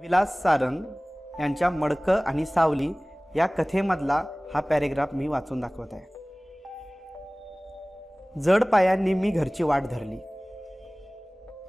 विलास सारंग यांच्या मडकं आणि सावली या कथेमधला हा पॅरेग्राफ मी वाचून दाखवत आहे. जड पायांनी मी घरची वाट धरली.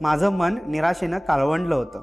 माझं मन निराशेनं काळवंडलं होतं.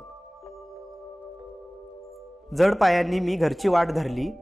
जड पायांनी मी घरची वाट धरली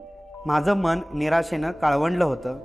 माझं मन निराशेनं काळवंडलं होतं.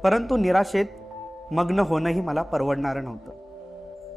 परंतु निराशेत मग्न होणंही मला परवडणारं नव्हतं.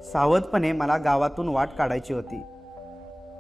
सावधपणे मला गावातून वाट काढायची होती.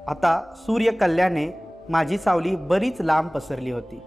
आता सूर्यकल्याने माझी सावली बरीच लांब पसरली होती.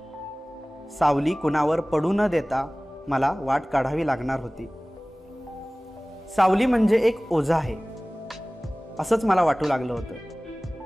सावली कुणावर पडू न देता मला वाट काढावी लागणार होती. सावली म्हणजे एक ओझा आहे. असंच मला वाटू लागलं होतं.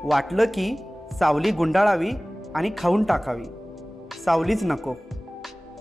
वाटलं की सावली गुंडाळावी आणि खाऊन टाकावी. सावलीच नको.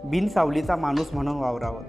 बिन सावलीचा माणूस म्हणून वावरावं.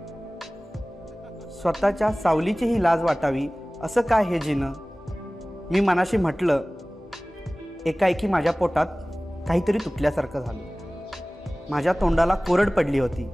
स्वतःच्या सावलीचीही लाज वाटावी असं काय हे जिनं? मी मनाशी म्हटलं एकाएकी माझ्या पोटात काहीतरी तुटल्यासारखं झालं. माझ्या तोंडाला कोरड पडली होती.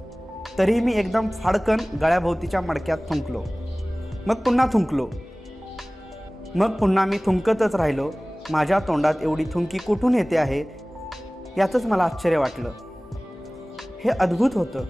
तरीही मी एकदम फाडकन गळ्याभोवतीच्या मडक्यात थुंकलो. मग पुन्हा थुंकलो. मग पुन्हा मी थुंकतच राहिलो. माझ्या तोंडात एवढी थुंकी कुठून येते आहे? याचंच मला आश्चर्य वाटलं. हे अद्भुत होतं.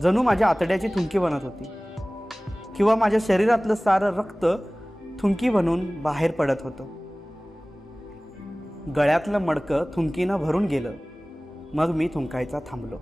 जणू माझ्या आतड्याची थुंकी बनत होती. किंवा माझ्या शरीरातलं सारं रक्त थुंकी बनून बाहेर पडत होतं. गळ्यातलं मडकं थुंकीनं भरून गेलं. मग मी थुंकायचा थांबलो.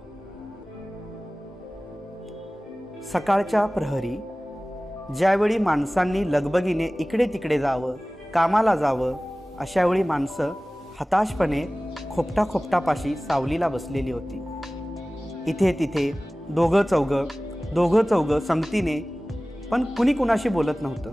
सकाळच्या प्रहरी ज्यावेळी माणसांनी लगबगीने इकडे तिकडे जावं कामाला जावं अशावेळी माणसं हताशपणे खोपटा खोपटापाशी सावलीला बसलेली होती. इथे तिथे दोघं चौघं दोघं चौघं संगतीने पण कुणी कुणाशी बोलत नव्हतं.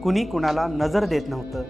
कुणी कुणाला नजर देत नव्हतं.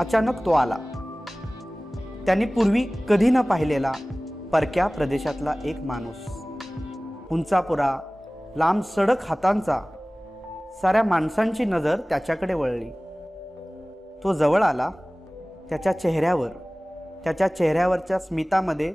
अचानक तो आला. त्यांनी पूर्वी कधी न पाहिलेला परक्या प्रदेशातला एक माणूस. उंचापुरा लांब सडक हातांचा साऱ्या माणसांची नजर त्याच्याकडे वळली. तो जवळ आला त्याच्या चेहऱ्यावर त्याच्या चेहऱ्यावरच्या स्मितामध्ये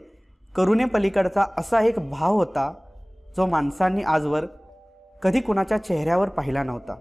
करुणेपलीकडचा असा एक भाव होता जो माणसांनी आजवर कधी कुणाच्या चेहऱ्यावर पाहिला नव्हता.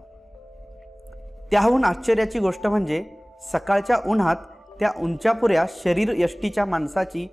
त्याहून आश्चर्याची गोष्ट म्हणजे सकाळच्या उन्हात त्या उंचापुऱ्या शरीर यष्टीच्या माणसाची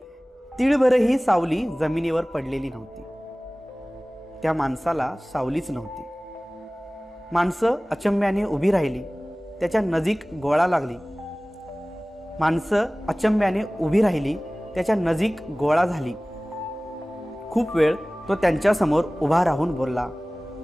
तिळभरही सावली जमिनीवर पडलेली नव्हती. त्या माणसाला सावलीच नव्हती. माणसं अचंब्याने उभी राहिली त्याच्या नजीक गोळा लागली. माणसं अचंब्याने उभी राहिली त्याच्या नजीक गोळा झाली. खूप वेळ तो त्यांच्यासमोर उभा राहून बोलला.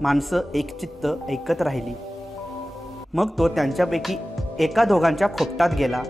माणसं एकचित्त ऐकत राहिली. मग तो त्यांच्यापैकी एका दोघांच्या खोपटात गेला.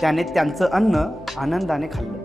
त्याने त्यांचं अन्न आनंदाने खाल्लं.